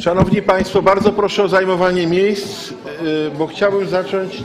Szanowni Państwo, bardzo proszę o zajmowanie miejsc, y, bo chciałbym zacząć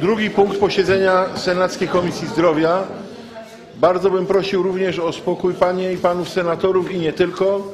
drugi punkt posiedzenia Senackiej Komisji Zdrowia. Bardzo bym prosił również o spokój Panie i Panów Senatorów i nie tylko.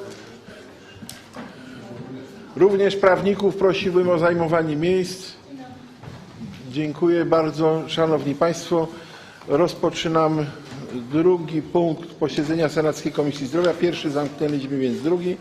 Również prawników prosiłbym o zajmowanie miejsc. Dziękuję bardzo. Szanowni Państwo, rozpoczynam drugi punkt posiedzenia Senackiej Komisji Zdrowia. Pierwszy zamknęliśmy więc drugi.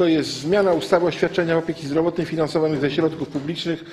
To jest zmiana ustawy o świadczeniach opieki zdrowotnej finansowanych ze środków publicznych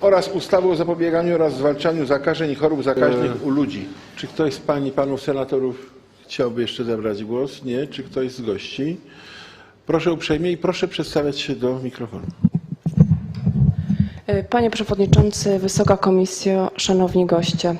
oraz ustawy o zapobieganiu oraz zwalczaniu zakażeń i chorób zakaźnych u ludzi. Czy ktoś z Pań i Panów Senatorów chciałby jeszcze zabrać głos? Nie. Czy ktoś z gości? Proszę uprzejmie i proszę przedstawiać się do mikrofonu. Panie Przewodniczący, Wysoka Komisjo, Szanowni Goście.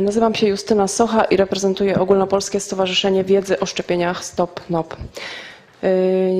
Nazywam się Justyna Socha i reprezentuję Ogólnopolskie Stowarzyszenie Wiedzy o Szczepieniach Stop NOP.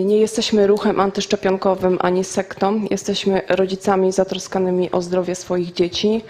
Nie jesteśmy ruchem antyszczepionkowym ani sektą. Jesteśmy rodzicami zatroskanymi o zdrowie swoich dzieci.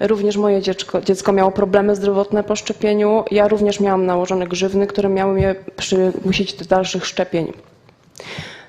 Również moje dziecko, dziecko miało problemy zdrowotne po szczepieniu. Ja również miałam nałożone grzywny, które miały mnie przymusić do dalszych szczepień.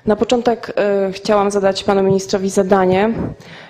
Na początek e, chciałam zadać panu ministrowi zadanie,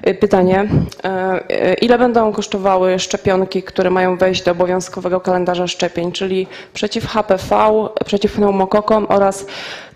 e, pytanie, e, ile będą kosztowały szczepionki, które mają wejść do obowiązkowego kalendarza szczepień, czyli przeciw HPV, przeciw pneumokokom oraz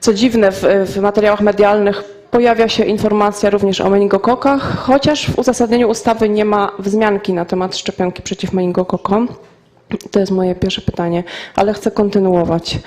co dziwne w, w materiałach medialnych pojawia się informacja również o meningokokach, chociaż w uzasadnieniu ustawy nie ma wzmianki na temat szczepionki przeciw meningokokom. To jest moje pierwsze pytanie, ale chcę kontynuować.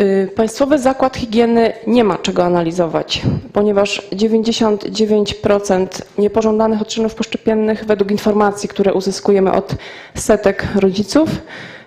Y, Państwowy Zakład Higieny nie ma czego analizować, ponieważ 99% niepożądanych odczynów poszczepiennych według informacji, które uzyskujemy od setek rodziców,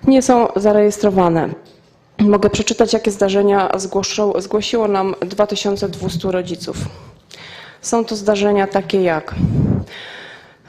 nie są zarejestrowane. Mogę przeczytać, jakie zdarzenia zgłosiło nam 2200 rodziców. Są to zdarzenia takie jak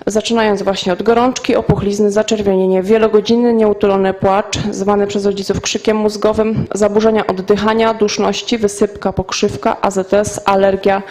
Zaczynając właśnie od gorączki, opuchlizny, zaczerwienienie, wielogodzinny nieutulony płacz, zwany przez rodziców krzykiem mózgowym, zaburzenia oddychania, duszności, wysypka, pokrzywka, AZS, alergia,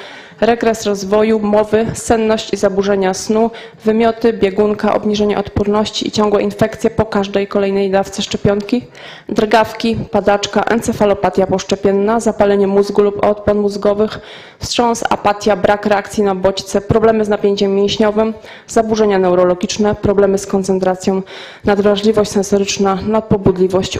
regres rozwoju, mowy, senność i zaburzenia snu, wymioty, biegunka, obniżenie odporności i ciągłe infekcje po każdej kolejnej dawce szczepionki, drgawki, padaczka, encefalopatia poszczepienna, zapalenie mózgu lub odpon mózgowych, wstrząs, apatia, brak reakcji na bodźce, problemy z napięciem mięśniowym, zaburzenia neurologiczne, problemy z koncentracją, nadwrażliwość sensoryczna, nadpobudliwość,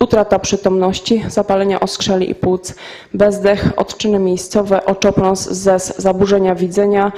utrata przytomności, zapalenia oskrzeli i płuc, bezdech, odczyny miejscowe, oczopląs, zes, zaburzenia widzenia,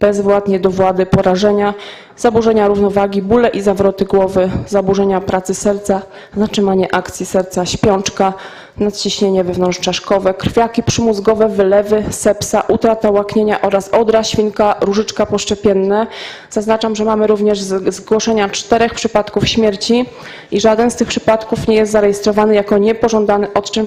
bezwład, niedowłady, porażenia, zaburzenia równowagi, bóle i zawroty głowy, zaburzenia pracy serca, zatrzymanie akcji serca, śpiączka, nadciśnienie wewnątrzczaszkowe, krwiaki przymózgowe, wylewy, sepsa, utrata łaknienia oraz odra, świnka, różyczka poszczepienne. Zaznaczam, że mamy również zgłoszenia czterech przypadków śmierci i żaden z tych przypadków nie jest zarejestrowany jako niepożądany odczyn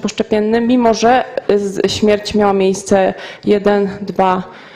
poszczepienny, mimo że y, śmierć miała miejsce jeden, dwa, y,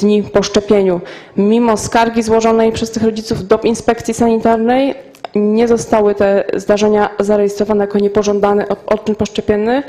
dni po szczepieniu. Mimo skargi złożonej przez tych rodziców do inspekcji sanitarnej nie zostały te zdarzenia zarejestrowane jako niepożądany od- odczyn poszczepienny,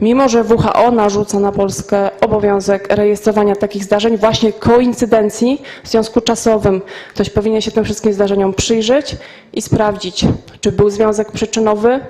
mimo że WHO narzuca na Polskę obowiązek rejestrowania takich zdarzeń, właśnie koincydencji w związku czasowym. Ktoś powinien się tym wszystkim zdarzeniom przyjrzeć i sprawdzić, czy był związek przyczynowy,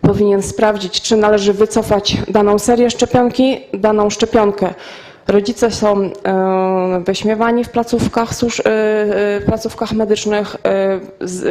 powinien sprawdzić, czy należy wycofać daną serię szczepionki, daną szczepionkę. Rodzice są e, wyśmiewani w placówkach, e, e, placówkach medycznych,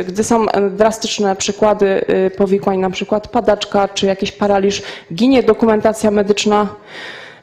gdy są drastyczne przykłady powikłań, na przykład padaczka czy jakiś paraliż, ginie dokumentacja medyczna.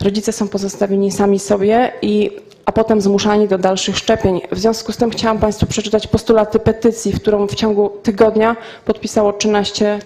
Rodzice są pozostawieni sami sobie i a potem zmuszani do dalszych szczepień. W związku z tym chciałam Państwu przeczytać postulaty petycji, w którą w ciągu tygodnia podpisało 13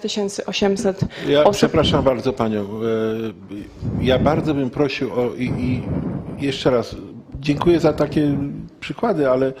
800 Ja osób. przepraszam bardzo panią. Ja bardzo bym prosił o i, i jeszcze raz dziękuję za takie przykłady, ale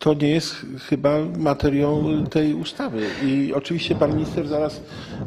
to nie jest chyba materią tej ustawy. I oczywiście pan minister zaraz,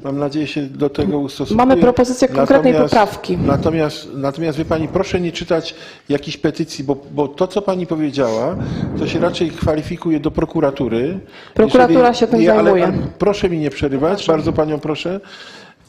mam nadzieję, się do tego ustosuje. Mamy propozycję konkretnej poprawki. Natomiast, natomiast wie pani, proszę nie czytać jakichś petycji, bo, bo to, co pani powiedziała, to się raczej kwalifikuje do prokuratury. Prokuratura się tym zajmuje. ale Proszę mi nie przerywać, bardzo panią proszę.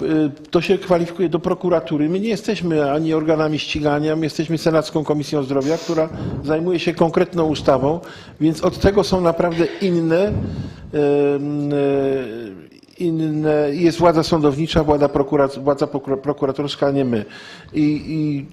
Y, To się kwalifikuje do prokuratury. My nie jesteśmy ani organami ścigania, my jesteśmy Senacką Komisją Zdrowia, która zajmuje się konkretną ustawą, więc od tego są naprawdę inne, em, e, inne jest władza sądownicza, władza, prokura, władza prokura- prokuratorska, nie my. I, i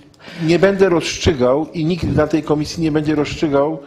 nie będę rozstrzygał i nikt na tej komisji nie będzie rozstrzygał,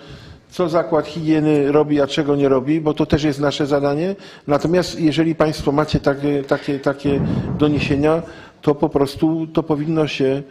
co zakład higieny robi, a czego nie robi, bo to też jest nasze zadanie. Natomiast jeżeli Państwo macie takie, takie, takie doniesienia, to po prostu to powinno się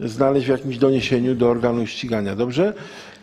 znaleźć w jakimś doniesieniu do organu ścigania, dobrze?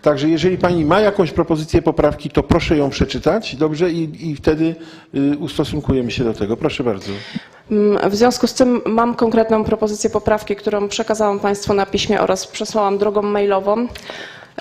Także jeżeli Pani ma jakąś propozycję poprawki, to proszę ją przeczytać, dobrze? I, i wtedy y, ustosunkujemy się do tego. Proszę bardzo. Mm, W związku z tym mam konkretną propozycję poprawki, którą przekazałam Państwu na piśmie oraz przesłałam drogą mailową.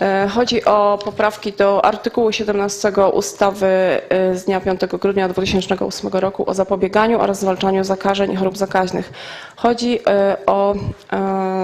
E, Chodzi o poprawki do artykułu 17 ustawy e, z dnia 5 grudnia 2008 roku o zapobieganiu oraz zwalczaniu zakażeń i chorób zakaźnych. Chodzi e, o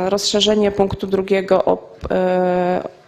rozszerzenie punktu drugiego o,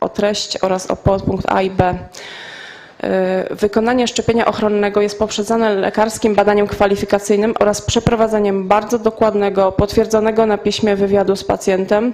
o treść oraz o podpunkt A i B. Y, Wykonanie szczepienia ochronnego jest poprzedzane lekarskim badaniem kwalifikacyjnym oraz przeprowadzeniem bardzo dokładnego, potwierdzonego na piśmie wywiadu z pacjentem,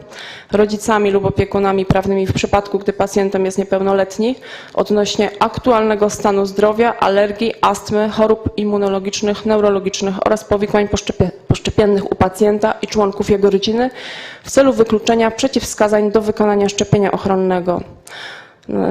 rodzicami lub opiekunami prawnymi w przypadku, gdy pacjentem jest niepełnoletni, odnośnie aktualnego stanu zdrowia, alergii, astmy, chorób immunologicznych, neurologicznych oraz powikłań poszczepie- poszczepiennych u pacjenta i członków jego rodziny w celu wykluczenia przeciwwskazań do wykonania szczepienia ochronnego.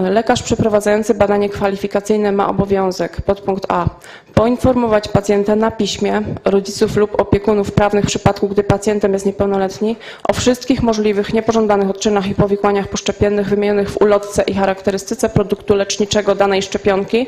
Lekarz przeprowadzający badanie kwalifikacyjne ma obowiązek, podpunkt A, poinformować pacjenta na piśmie, rodziców lub opiekunów prawnych w przypadku, gdy pacjentem jest niepełnoletni, o wszystkich możliwych niepożądanych odczynach i powikłaniach poszczepiennych wymienionych w ulotce i charakterystyce produktu leczniczego danej szczepionki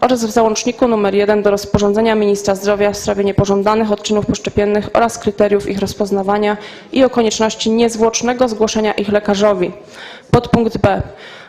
oraz w załączniku nr 1 do rozporządzenia ministra zdrowia w sprawie niepożądanych odczynów poszczepiennych oraz kryteriów ich rozpoznawania i o konieczności niezwłocznego zgłoszenia ich lekarzowi. Podpunkt B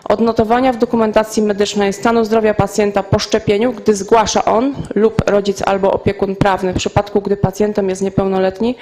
odnotowania w dokumentacji medycznej stanu zdrowia pacjenta po szczepieniu, gdy zgłasza on lub rodzic albo opiekun prawny w przypadku, gdy pacjentem jest niepełnoletni,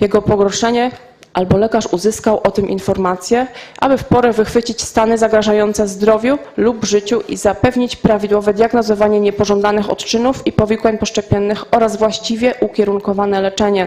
jego pogorszenie albo lekarz uzyskał o tym informację, aby w porę wychwycić stany zagrażające zdrowiu lub życiu i zapewnić prawidłowe diagnozowanie niepożądanych odczynów i powikłań poszczepiennych oraz właściwie ukierunkowane leczenie.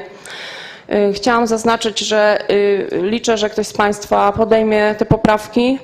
Y, Chciałam zaznaczyć, że y, liczę, że ktoś z Państwa podejmie te poprawki.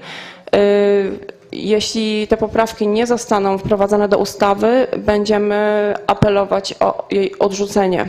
Y, Jeśli te poprawki nie zostaną wprowadzone do ustawy, będziemy apelować o jej odrzucenie.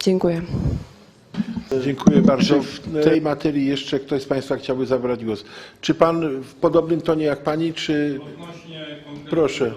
Dziękuję. Dziękuję bardzo. W tej materii jeszcze ktoś z Państwa chciałby zabrać głos. Czy Pan w podobnym tonie jak Pani, czy... Proszę.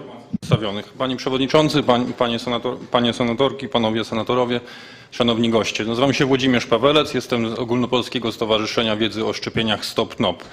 Panie Przewodniczący, panie, senator, panie senatorki, panowie senatorowie, szanowni goście. Nazywam się Włodzimierz Pawelec, jestem z Ogólnopolskiego Stowarzyszenia Wiedzy o Szczepieniach Stop NOP.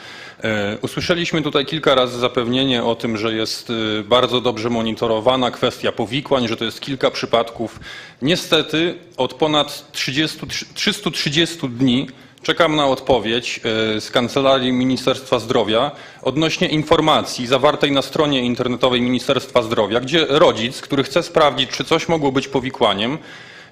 E, usłyszeliśmy tutaj kilka razy zapewnienie o tym, że jest e, bardzo dobrze monitorowana kwestia powikłań, że to jest kilka przypadków. Niestety od ponad 30, 330 dni Czekam na odpowiedź e, z Kancelarii Ministerstwa Zdrowia odnośnie informacji zawartej na stronie internetowej Ministerstwa Zdrowia, gdzie rodzic, który chce sprawdzić, czy coś mogło być powikłaniem,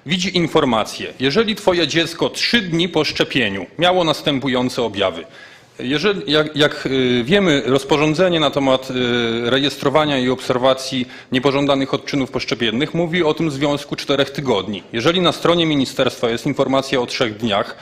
widzi informację. Jeżeli twoje dziecko trzy dni po szczepieniu miało następujące objawy, jeżeli, jak, jak y, wiemy, rozporządzenie na temat y, rejestrowania i obserwacji niepożądanych odczynów poszczepiennych mówi o tym związku czterech tygodni. Jeżeli na stronie ministerstwa jest informacja o trzech dniach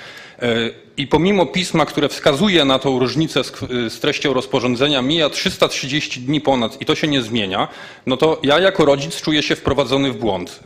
i pomimo pisma, które wskazuje na tą różnicę z, treścią rozporządzenia, mija 330 dni ponad i to się nie zmienia, no to ja jako rodzic czuję się wprowadzony w błąd.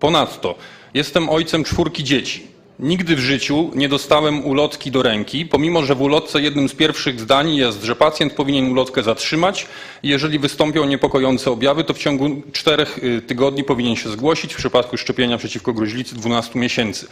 Ponadto jestem ojcem czwórki dzieci. Nigdy w życiu nie dostałem ulotki do ręki, pomimo że w ulotce jednym z pierwszych zdań jest, że pacjent powinien ulotkę zatrzymać i jeżeli wystąpią niepokojące objawy, to w ciągu czterech y, tygodni powinien się zgłosić w przypadku szczepienia przeciwko gruźlicy 12 miesięcy.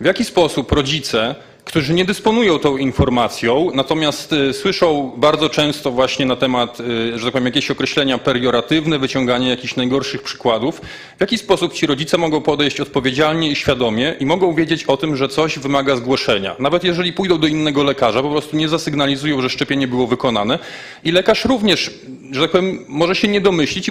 W jaki sposób rodzice, którzy nie dysponują tą informacją, natomiast y, słyszą bardzo często właśnie na temat, y, że tak powiem, jakieś określenia perioratywne, wyciąganie jakichś najgorszych przykładów, w jaki sposób ci rodzice mogą podejść odpowiedzialnie i świadomie i mogą wiedzieć o tym, że coś wymaga zgłoszenia. Nawet jeżeli pójdą do innego lekarza, po prostu nie zasygnalizują, że szczepienie było wykonane i lekarz również, że tak powiem, może się nie domyślić i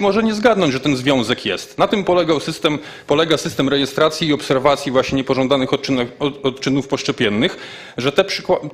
może nie zgadnąć, że ten związek jest. Na tym polegał system, polega system rejestracji i obserwacji właśnie niepożądanych odczynów, od- odczynów poszczepiennych, że te,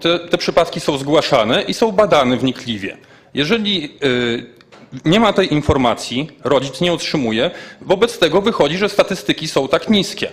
te, te przypadki są zgłaszane i są badane wnikliwie. Jeżeli y, nie ma tej informacji, rodzic nie otrzymuje, wobec tego wychodzi, że statystyki są tak niskie.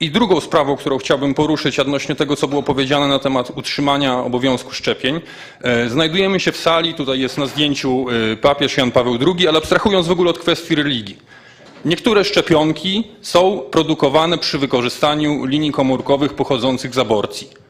I drugą sprawą, którą chciałbym poruszyć odnośnie tego, co było powiedziane na temat utrzymania obowiązku szczepień. E, Znajdujemy się w sali, tutaj jest na zdjęciu e, papież Jan Paweł II, ale abstrahując w ogóle od kwestii religii. Niektóre szczepionki są produkowane przy wykorzystaniu linii komórkowych pochodzących z aborcji.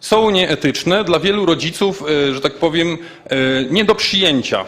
Są nieetyczne dla wielu rodziców, e, że tak powiem, e, nie do przyjęcia.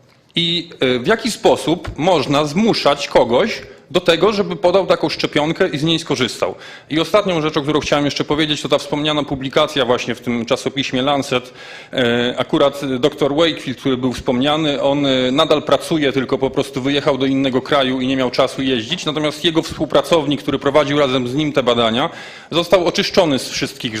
I e, w jaki sposób można zmuszać kogoś do tego, żeby podał taką szczepionkę i z niej skorzystał. I ostatnią rzeczą, którą chciałem jeszcze powiedzieć, to ta wspomniana publikacja właśnie w tym czasopiśmie Lancet. E, Akurat dr Wakefield, który był wspomniany, on e, nadal pracuje, tylko po prostu wyjechał do innego kraju i nie miał czasu jeździć. Natomiast jego współpracownik, który prowadził razem z nim te badania, został oczyszczony z wszystkich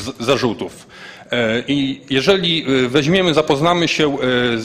zarzutów. I jeżeli e, weźmiemy, zapoznamy się e, e,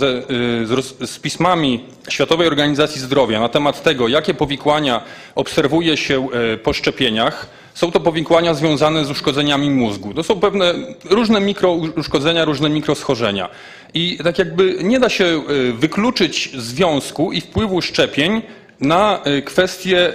z, roz- z pismami Światowej Organizacji Zdrowia na temat tego, jakie powikłania obserwuje się po szczepieniach, są to powikłania związane z uszkodzeniami mózgu. To są pewne różne mikrouszkodzenia, różne mikroschorzenia. I tak jakby nie da się wykluczyć związku i wpływu szczepień na kwestie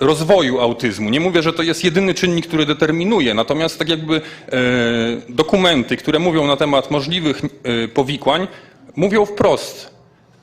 rozwoju autyzmu. Nie mówię, że to jest jedyny czynnik, który determinuje, natomiast tak jakby e, dokumenty, które mówią na temat możliwych e, powikłań, mówią wprost.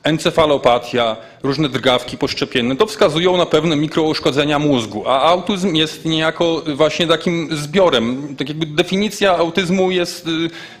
Encefalopatia, różne drgawki poszczepienne, to wskazują na pewne mikrouszkodzenia mózgu, a autyzm jest niejako właśnie takim zbiorem. Tak jakby definicja autyzmu jest y,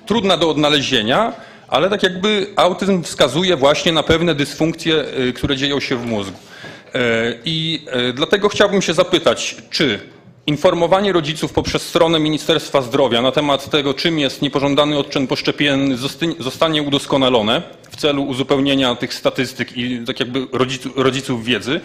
trudna do odnalezienia, ale tak jakby autyzm wskazuje właśnie na pewne dysfunkcje, y, które dzieją się w mózgu. E, I e, dlatego chciałbym się zapytać, czy informowanie rodziców poprzez stronę Ministerstwa Zdrowia na temat tego, czym jest niepożądany odczyn poszczepienny, zostanie udoskonalone w celu uzupełnienia tych statystyk i tak jakby rodziców, rodziców wiedzy.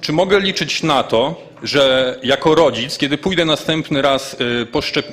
Czy mogę liczyć na to, że jako rodzic, kiedy pójdę następny raz y, poszczep-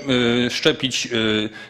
szczepić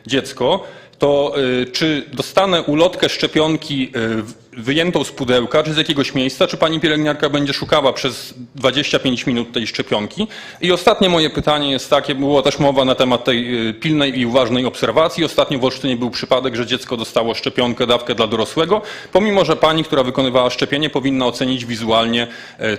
dziecko, to y, czy dostanę ulotkę szczepionki y, wyjętą z pudełka, czy z jakiegoś miejsca, czy pani pielęgniarka będzie szukała przez 25 minut tej szczepionki? I ostatnie moje pytanie jest takie, było też mowa na temat tej y, pilnej i uważnej obserwacji. Ostatnio w Olsztynie był przypadek, że dziecko dostało szczepionkę, dawkę dla dorosłego, pomimo że pani, która wykonywała szczepienie, powinna ocenić wizualnie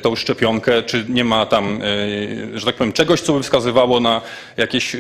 tą szczepionkę, czy nie ma tam, że tak powiem, czegoś, co by wskazywało na jakieś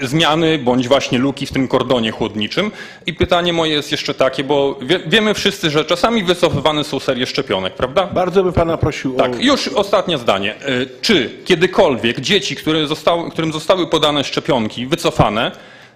zmiany bądź właśnie luki w tym kordonie chłodniczym. I pytanie moje jest jeszcze takie, bo wie, wiemy wszyscy, że czasami wycofywane są serie szczepionek, prawda? Bardzo bym pana prosił o... Tak, już ostatnie zdanie. Y, Czy kiedykolwiek dzieci, które zostały, którym zostały podane szczepionki, wycofane,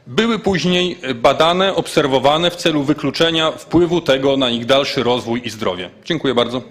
były później badane, obserwowane w celu wykluczenia wpływu tego na ich dalszy rozwój i zdrowie? Dziękuję bardzo.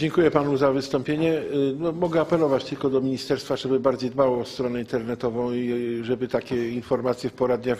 Dziękuję panu za wystąpienie. Y, No, mogę apelować tylko do ministerstwa, żeby bardziej dbało o stronę internetową i y, żeby takie informacje w poradniach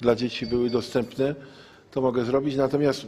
dla dzieci były dostępne. To mogę zrobić. Natomiast y,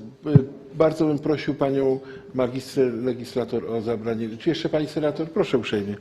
bardzo bym prosił panią magistrę legislator o zabranie. Czy jeszcze pani senator? Proszę uprzejmie.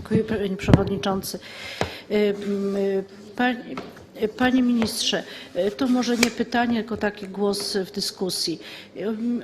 Dziękuję panie przewodniczący. Y, Panie, ministrze, to może nie pytanie, tylko taki głos w dyskusji.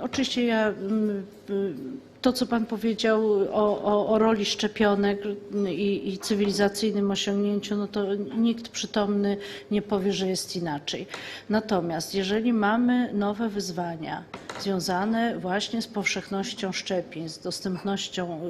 Oczywiście ja m, y, to, co pan powiedział o, o, o roli szczepionek i, i cywilizacyjnym osiągnięciu, no to nikt przytomny nie powie, że jest inaczej. Natomiast jeżeli mamy nowe wyzwania związane właśnie z powszechnością szczepień, z dostępnością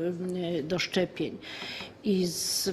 do szczepień i z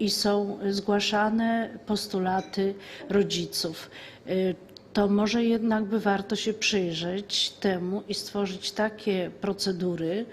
i są zgłaszane postulaty rodziców. To może jednak by warto się przyjrzeć temu i stworzyć takie procedury,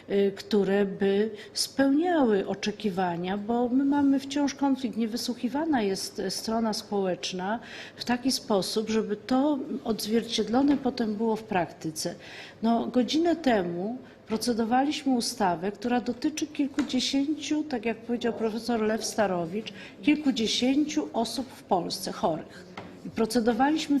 y, które by spełniały oczekiwania, bo my mamy wciąż konflikt. Niewysłuchiwana jest strona społeczna w taki sposób, żeby to odzwierciedlone potem było w praktyce. No, godzinę temu procedowaliśmy ustawę, która dotyczy kilkudziesięciu, tak jak powiedział profesor Lew Starowicz, kilkudziesięciu osób w Polsce chorych. Procedowaliśmy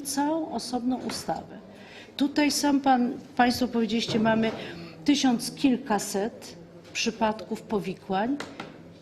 całą osobną ustawę. Tutaj sam pan, Państwo powiedzieliście, mamy tysiąc kilkaset przypadków powikłań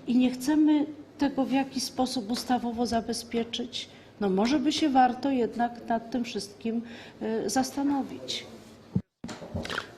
i nie chcemy tego w jakiś sposób ustawowo zabezpieczyć. No może by się warto jednak nad tym wszystkim y, zastanowić.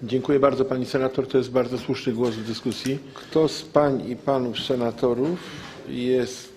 Dziękuję bardzo pani senator. To jest bardzo słuszny głos w dyskusji. Kto z pań i panów senatorów jest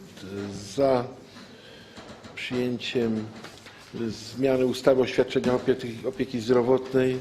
za przyjęciem zmiany ustawy o świadczeniach opieki, opieki zdrowotnej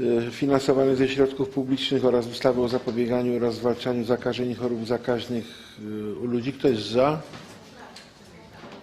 e, finansowanych ze środków publicznych oraz ustawy o zapobieganiu oraz zwalczaniu zakażeń i chorób zakaźnych e, u ludzi? Kto jest za?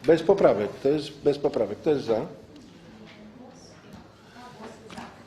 Bez poprawek. Kto jest bez poprawek? Kto jest za?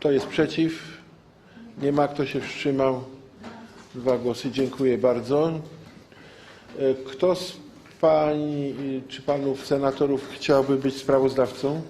Kto jest przeciw? Nie ma. Kto się wstrzymał? Dwa głosy. Dziękuję bardzo. E, Kto z pani czy panów senatorów chciałby być sprawozdawcą?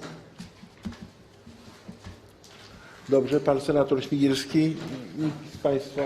Dobrze, pan senator Śmigierski. Nikt z państwa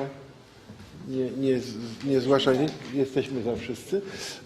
nie, nie, nie zgłasza. Jesteśmy za wszyscy.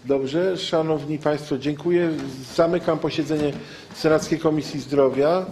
Dobrze, szanowni państwo, dziękuję. Zamykam posiedzenie Senackiej Komisji Zdrowia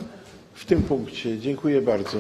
w tym punkcie. Dziękuję bardzo.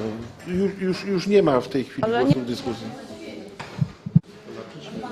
Już, już, już nie ma w tej chwili głosu w dyskusji.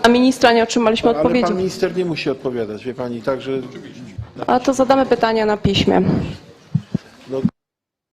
A ministra nie otrzymaliśmy Ale odpowiedzi. pan minister nie musi odpowiadać, wie pani, także A to zadamy pytania na piśmie.